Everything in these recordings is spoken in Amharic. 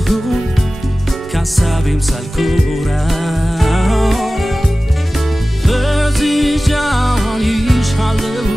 እወድሻለሁ ከሀሳቤም ሳልኮራ በዚያን ይሻለሁ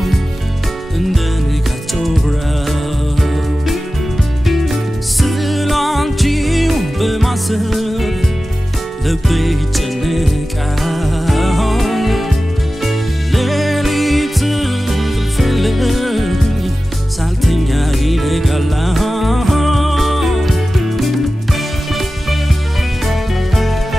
እንደ ንጋት ጮራ ስላንቺው በማሰብ ልቤ ይጨነቃል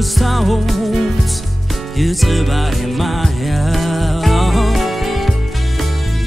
መስታወት የጸባይ ማያ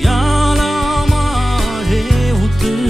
የዓላማዬ ውጥን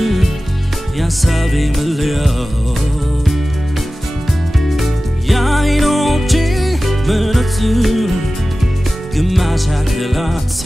የሐሳቤ መለያ የዓይኖቼ መነጽር ግማሽ አካላቴ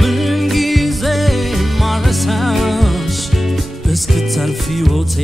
ምንጊዜ ማረሳሽ እስክታልፍ ሕይወቴ